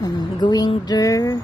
Um, going there.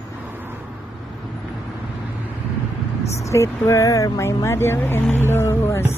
Street where my mother-in-law was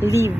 live.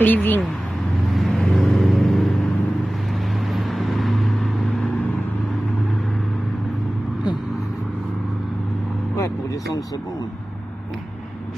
Living. Ouais, pour descendre, c'est bon. hein.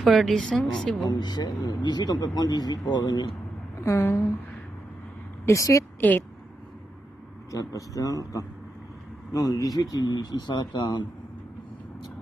For this thing, Bon, c'est on bon. essaie. 18, on peut prendre 18 pour revenir. Um, the sweet 8. Tiens, parce que. Attends. Non, le 18, il, il s'arrête à,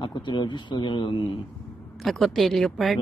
à côté de juste euh, À côté Leopard.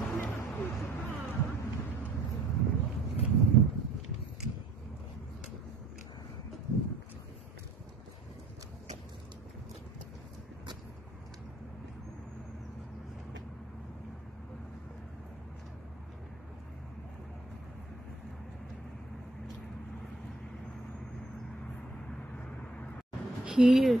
Here.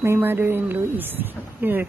My mother-in-law is here.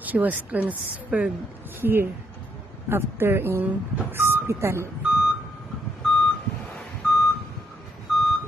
She was transferred here after in hospital.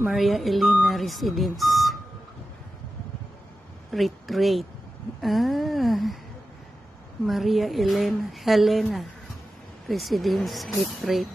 Maria Elena Residence. Retreat. Ah. Maria Elena Helena Residence Retreat.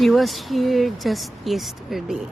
She was here just yesterday.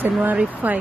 January 5,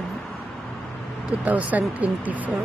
2024.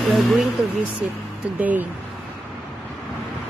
We are going to visit today.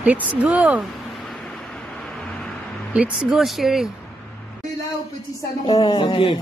Let's go! Let's go, Sherry. Et là, au petit salon. Euh,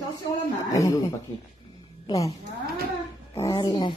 Attention la main. Là. Voilà.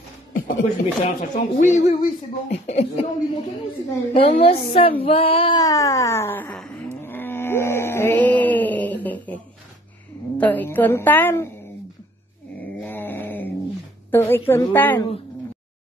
Après, je mets ça dans sa chambre. Oui, oui, oui, c'est bon. Sinon, lui montre-nous. Comment ça va? Hey. Tôi kontan. Tôi kontan.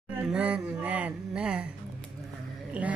Na, na, na. La.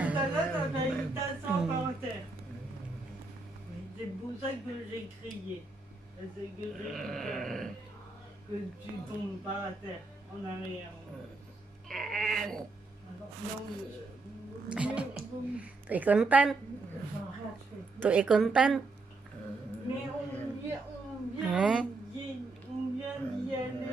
C'est pour ça que j'ai crié. C'est que j'ai que tu tombes par terre en arrière. to ikontan. To ikontan. Ha?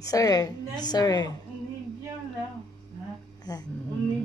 Sir, sir. On est bien là. On est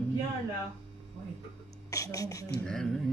Oui.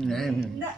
Non, non.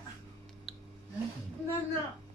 Non, non.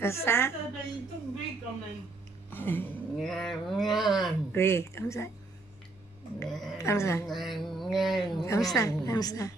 Có xa Vì cảm giác Cảm giác Cảm giác Cảm giác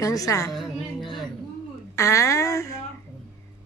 Cảm giác À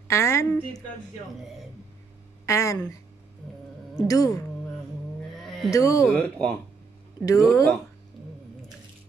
An an. Do do du. Du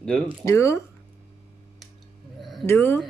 do du. Do do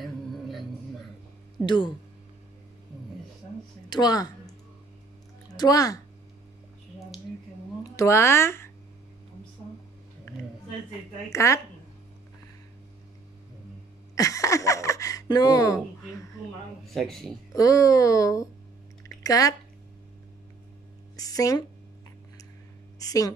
do trois. Trois. Trois. Quatre. Non sexy. Oh. Quatre. Sim. Sim.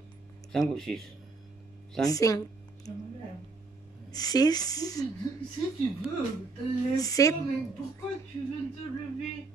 Sangue cis. Sangue? Sim. Cis. Se tu veux, lève-toi, mais pourquoi tu veux te lever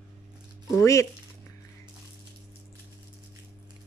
Huit.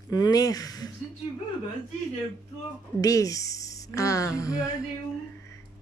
Neuf. Si tu veux, vas-y, lève-toi. Dix. Ah. Tu veux aller où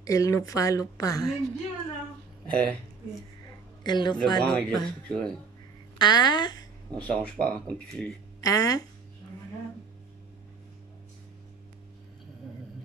Ele não fala pá. É. Ele não é fala é pá. Ah? On s'arrange pas, comme tu dis. ah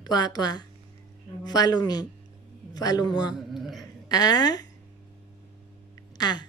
toi toi follow me follow moi eh? ah ah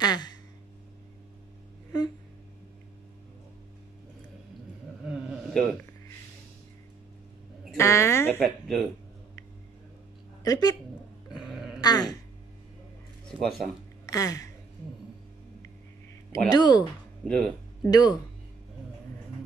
ah A. Ah. Repeat. A. Repeat. Ah. C'est quoi? Ah. Do. Deux. Deux.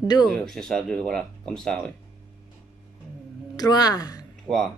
Deux. Deux, c'est ça, deux, voilà. Comme ça, oui. Trois. Trois.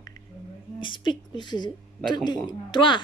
Speak. aussi. Bah, comprends. Trois.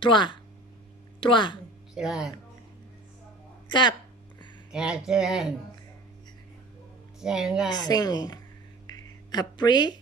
Trois. Trois, Quatre. quatre, cinq, Cinq. Après.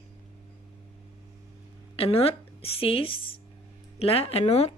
Un autre. Six. Là, un autre.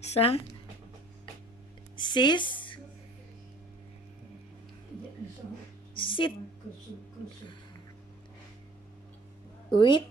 Ça. Six. Sept. Huit.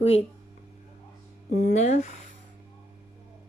Huit. Neuf.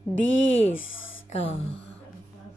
Dix. Oh.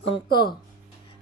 Encore.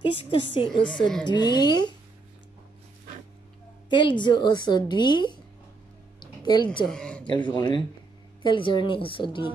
Qu'est-ce que c'est aujourd'hui? Quel jour aujourd'hui? Quel jour? Quelle journée? Quelle journée aujourd'hui?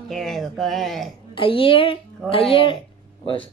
A year? Correct. A year? Was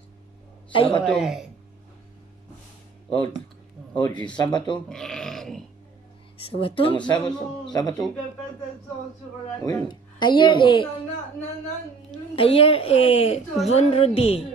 sábado, Correct. Oh, oh, de Sabato? Sabato? Como é... ayer é Vonrodi.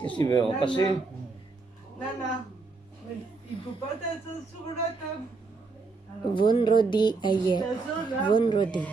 Qu'est-ce qu'il veut repasser Nana, il ne faut pas t'asseoir table. Von Rodi Aye Von Rodi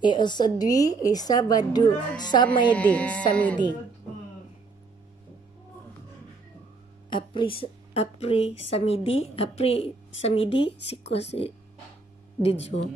E samedi, après samedi, Samayde Samide samidi, Apri Samidi Apri Samidi Sikosi Dijo.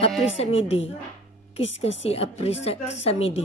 Apri Samidi Kis kasi Apri Samidi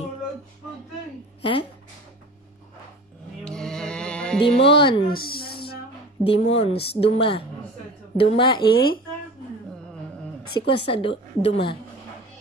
Ha? Eh? Demons Demons Duma. Duma e sequência do Duma.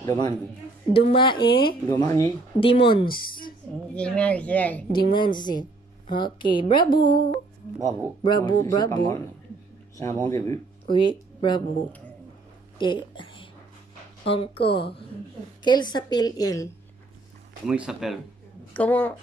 Domani. Duma e Domani. Demons. Dimansi. Dimansi. Eh. Ok, bravo. Bravo. Bravo, bon, bravo. C'est un bon début. Oui, bravo. Et encore, quel s'appelle elle Comment il s'appelle Comment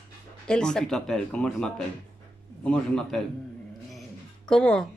elle s'appelle Comment tu t'appelles Comment je m'appelle Comment je m'appelle Comment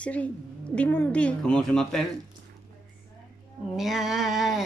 Siri, dis-moi dis. Comment je m'appelle.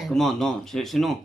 Comment Non, c'est c'est non.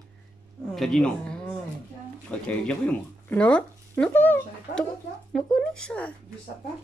Tu as dit non. Je crois que tu dire oui, moi. Non? Non, Pas tu l'autre, là, vous connaissez ça. du sapin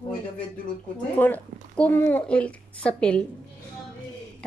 Bon, il devait être de l'autre côté. Con- Comment elle s'appelle?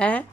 Hein?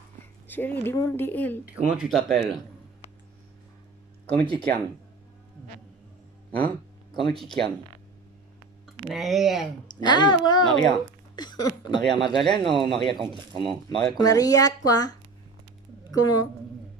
Chérie, dis-moi dis elle. Comment tu t'appelles Comment tu te chiami Hein Comment tu te chiami Maria, Ah, wow. Maria. Maria Madeleine ou Maria com- comment Maria comment Maria quoi? Comment?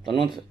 Ton nom de...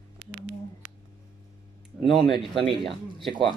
Nome di famiglia, c'est quoi?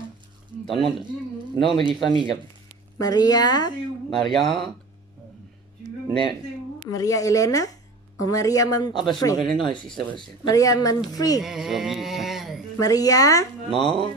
Ton nom de... Nome di famiglia. Maria? Maria... Ne... Maria Elena? Ou Maria Ah bah c'est Manfrey? Marilena ici, c'est vrai. Maria Manfrey? Maria? Mon...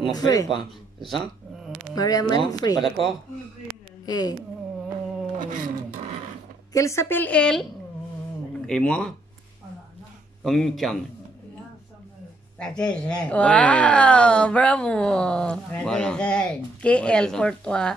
Mon frère pas ça Maria Non Manfrey. Pas d'accord? Eh. Qu'elle s'appelle elle? Et moi? Comme il me chiami. Patricia, Wow, bravo. Voilà. Patricia, Que Ouais, elle c'est ça. pour toi.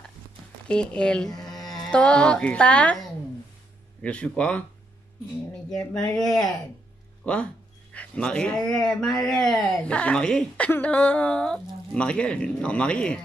Que elle. Ah, To, ok. ta. Je suis quoi? Quoi? Marié Maria, Maria, Je suis marié Non. Marié Non, marié.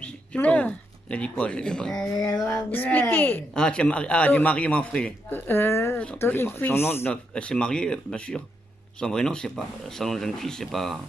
Je sais Non. Elle a dit quoi je sais pas. Maria, Expliquez. Ah, tu es marié, ah, elle est mariée, mon frère. Euh, Son- fils. Son nom, de- elle s'est mariée, bien sûr. Son vrai nom, c'est pas. Son nom de jeune fille, c'est pas.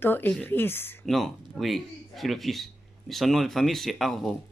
Ton fils. Non, oui, c'est le fils. Mais son nom de famille, c'est Arvo.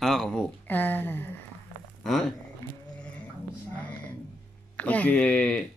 Arvo. Ah. Hein? Quand tu es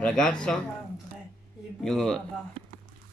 ragazza, io, il-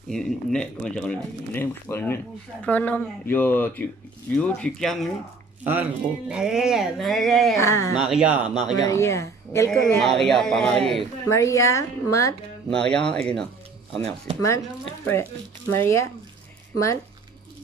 ne, come dire, ne, je sais pas, ne, Pronom. io, tu, io ti chiami Arvo. Maria, Maria, Ah. Maria, Maria. Maria. Elle connaît. Maria, pas mariée. Maria, Mat, Maria Elena. Ah, merci. Manfred. Maria. Manfred.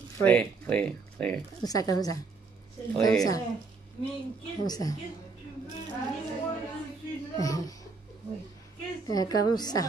Frère, frère, frère. Comme ça, comme ça. Comme Frère. ça. Mais qu'est-ce Comme ça. qu'est-ce que tu veux Dis-moi, je suis là. Qu'est-ce Euh, Comme ça.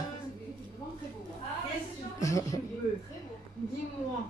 qu'est-ce que tu veux Dis-moi.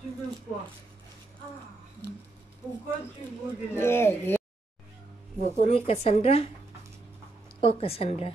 Tu veux quoi Pourquoi tu veux de la Yeah, Vous connaissez Cassandra? Oh, Cassandra.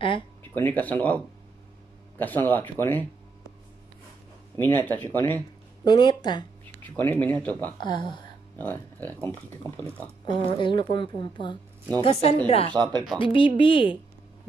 Hein? Tu connais Cassandra Cassandra, tu connais Minette, tu connais? Mineta. Tu connais Minette ou pas? Ah, Ouais, elle a compris, tu ne comprenais pas. oh, elle ne comprend pas. Non, Cassandra. qu'elle ne se rappelle pas. Di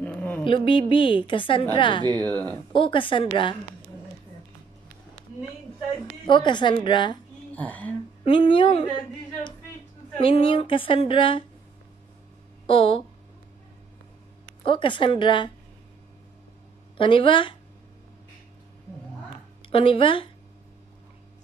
Lubibi, Lu Bibi, Cassandra. Oh, Cassandra. Oh, Cassandra. Minyong. Minyong, Cassandra. Oh. Oh, Cassandra. On y va On y va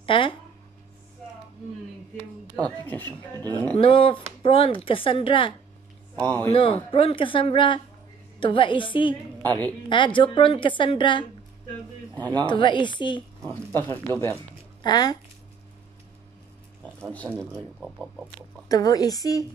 Hein eh? Cassandra. Oh, oui. Non, prendre Cassandra. Tuba isi. Ari. Ah, Jopron Cassandra. Tuba isi. Oh, Dober. Ah? Kansan yung isi.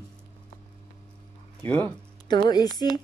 Tiyo? Tubo isi.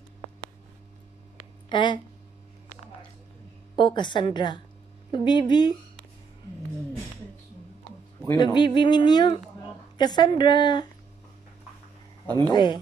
Ah? O oh, Cassandra. Bibi. Hmm. Bibi minyong. Cassandra. Ano? Eh,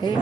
eh.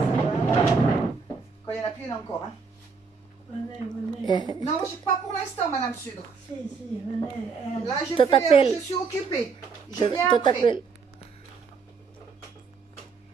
Quand il y en a plus, il y en a encore. Hein. Venez, venez. eh. Non, je- pas pour l'instant, Madame Sudre. Si, si, venez. euh, Là, je, fais, appelle. je suis occupée. Je Tu viens tu après. t'appelles.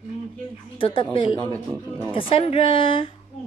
mais qu'est-ce Tu qu'il y a Non, c'est t'appelles. dans le tout, c'est dans- Cassandra. Oh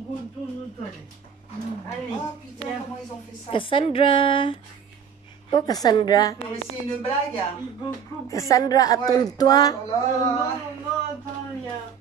putain, comment ils ont fait ça? Cassandra. Oh, Cassandra. Mais c'est une blague. hein. Cassandra, Ouais. attends-toi. Oh là là. Non, non, attends.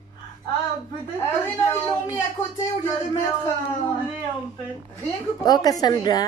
Ah, peut-être Ah que oui, j'ai non, ils l'ont mis à côté au lieu de mettre. euh, en fait. Rien que pour Oh. Cassandra.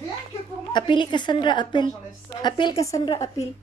Rien que pour moi. Appelez Cassandra, appelle. Appelle Cassandra, appelle.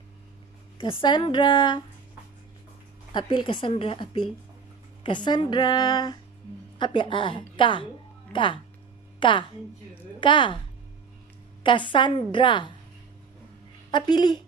Cassandra. Appelle Cassandra, appelle. Cassandra. Appelle. Ah, K. K. K. K. Cassandra. Appelez.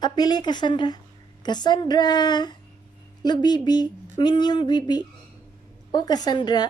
Appelez Cassandra. Cassandra. Lo bibi, minyong bibi. O Cassandra.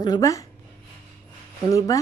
O ni ba? O ni ba?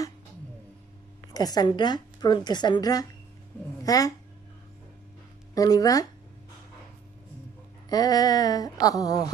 Cassandra, prod Cassandra. Ha? O ni ba? Ah, oh.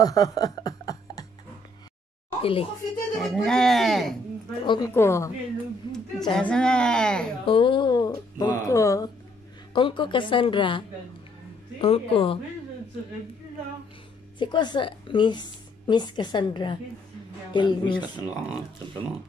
Pili. Sana. Ongko. Sana. Oh, ongko. Ongko Cassandra. Ongko. C'est quoi ça, Miss, Miss Cassandra? Il Oui, Miss. Cassandra, hein, simplement.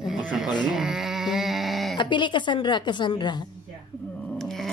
On change pas le nom. Appelez Cassandra, Cassandra.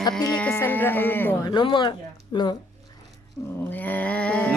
Appelez Cassandra Ongko. No more. No. Non,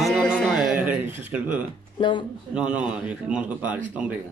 non, non, non, elle, elle fait ce qu'elle veut. hein. No. Non, non, je ne montre pas, laisse tomber.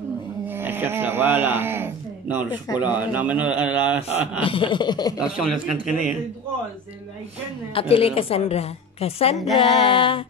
Elle cherche là, voilà. Non, le chocolat. Non, mais non, elle a- attention, laisse rien traîner. C'est hein. canne. Appelez Cassandra. Cassandra.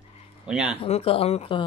punya? Engko engko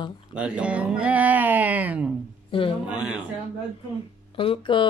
engko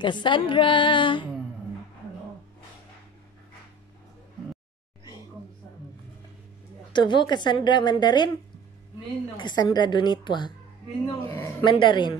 Cassandra. Tubuh Cassandra Mandarin? Cassandra Donitwa. Mandarin.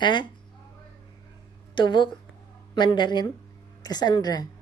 Eh? Tubuh Mandarin? Cassandra.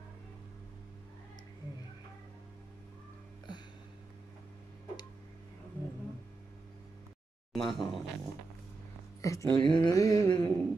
Marrão.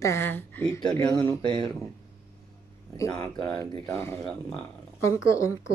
Ta. Italiano pero. Naga chitarra mano. Ongko, Ongko.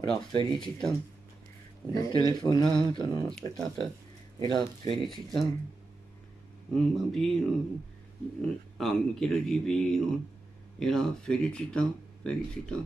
La felicità. Una telefonata non aspettata e la felicità. Un bambino. Ah, un chilo di vino e la felicità, felicità.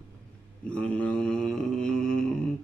No, no, no, no, no,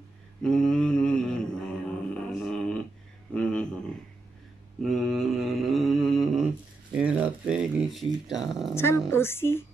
Era felicità. Sant'Ossi.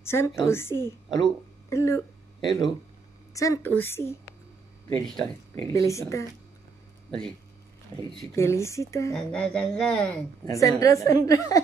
Sant'Ossi. Allora. Hello. Hello. Sant'Ossi. Felicità. Felicità. Felicità. Sandra, Sandra. Sandra,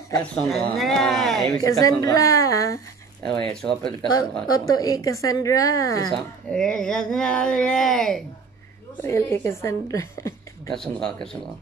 Cassandra. Cassandra. Oh, yeah, so apa Cassandra? Oto i Cassandra. Will i Cassandra. Cassandra, Cassandra.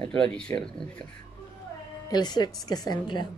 Tu l'as dit, elle cherche. Elle cherche Cassandra.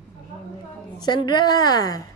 Sandra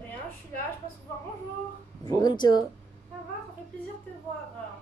Rien, je suis là, je passe vous voir, bonjour. Bonjour. Ça va, ça fait plaisir de te voir.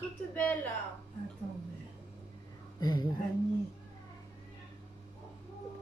T'es toute belle. Attendez. Annie.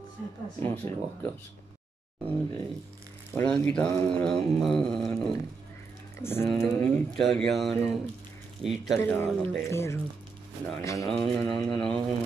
C'est pas ça. Non, c'est le workers. Okay. con la chitarra a mano, un italiano, italiano vero. No, no, no, no, no, no, no, no,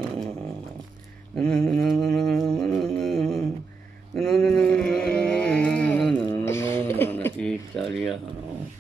italiano.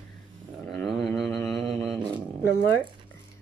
No more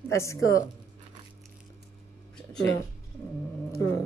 Vasco.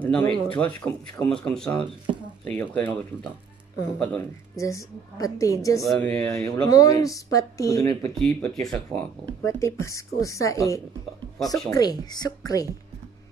Non, mais tu vois, je commence comme ça, il y a après, il en va tout le temps. Pas जस पत्ते जस मोन्स पत्ते donner petit petit chaque fois. Pati pasko ça est sucré sucré.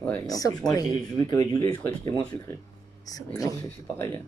Ouais, en plus, moi, celui qui avait du lait, je crois que c'était moins sucré. sucré. Non, c'est pareil. Hein.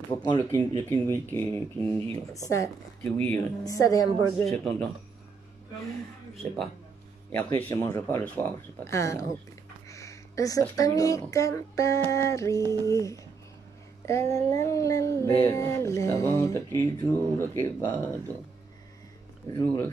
Il faut prendre le, kin, le kiwi qui, qui nous dit. Ça, kiwi, euh, ça des hamburgers. C'est tendant. Je sais pas. Et après, je ne mange pas le soir. Je sais pas. Ah, ok. Parce que Vero, la. stavolta ti giuro che vado. Giuro.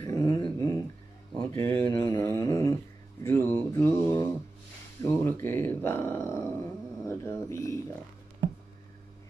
Giuro, giuro, giuro che vado via.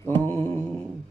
Con...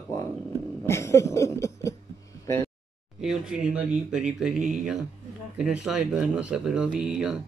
Non. Per- E un cinema di periferia, che ne sai della nostra ferrovia,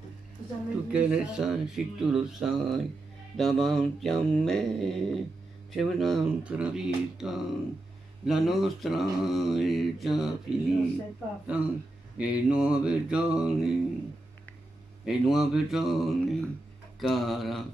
tu che ne sai, se tu lo sai, davanti a me c'è un'altra vita, la nostra è già finita, e nuove giorni, e nuove giorni, cara,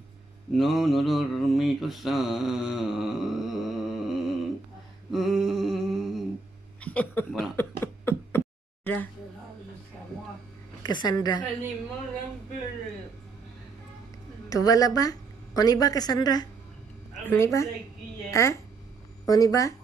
non ho dormito sai. Mm. Voilà. Cassandra. Cassandra. Allez, mange un peu le... Tu ni ba? Ha? O ni ba?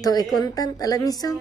To e kontan tala miso?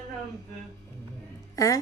Ha?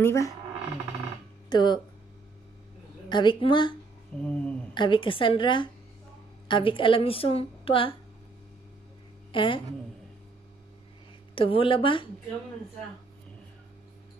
Ni? To abik mo? Abik Cassandra? Abik alamisong tua? Ha? Tubo la ba?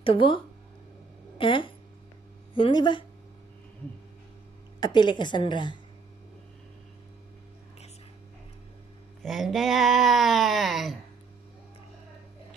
Tubo? Ha? Ni ba? Apile Cassandra? Sandra,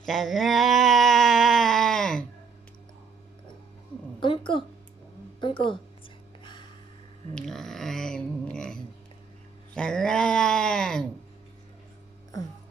Sana. Uncle. Uncle. Sana.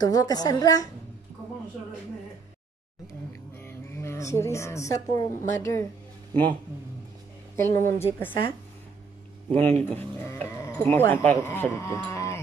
Tuvo ke Sandra. ¿Cómo She mother. Mo. El no manji sa? Ganun dito. Kumas ang para.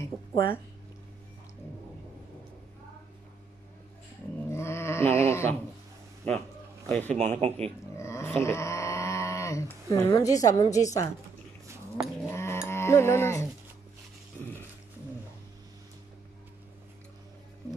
Kukwa? Voilà. Allez, c'est bon, on a compris. Tomber. Hmm, mange ça, mange ça. Non, non, non.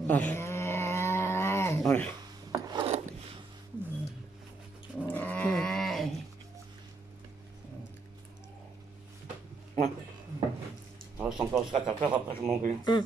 Allez. Allez. Ouais. Il reste encore 4 à faire, après je m'en vais hmm.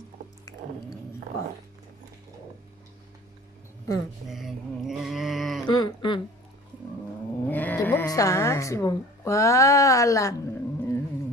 C'est bon ça, c'est bon. Voilà.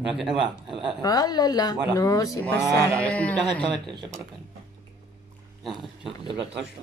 Ok, et voilà. Oh là là. Voilà. Non, c'est pas Voilà, ça. reste- Arrête, arrête, c'est pas la peine. Ah, tiens, de la tâche. là.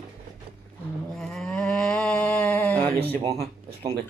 Allez, c'est bon, hein, laisse tomber.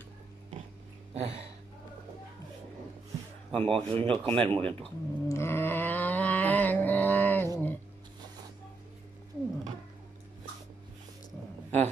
Ah. Ah bon, je vais comme elle, moi, bientôt. Ah.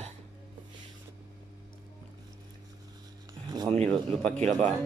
On va emmener le, paquet là-bas,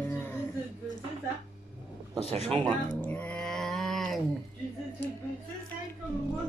C'est dans sa chambre. ça comme moi.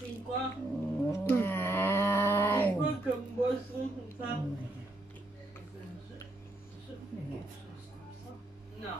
C'est quoi comme boisson, ça Non.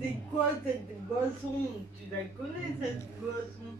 C'est quoi cette boisson Tu la connais cette boisson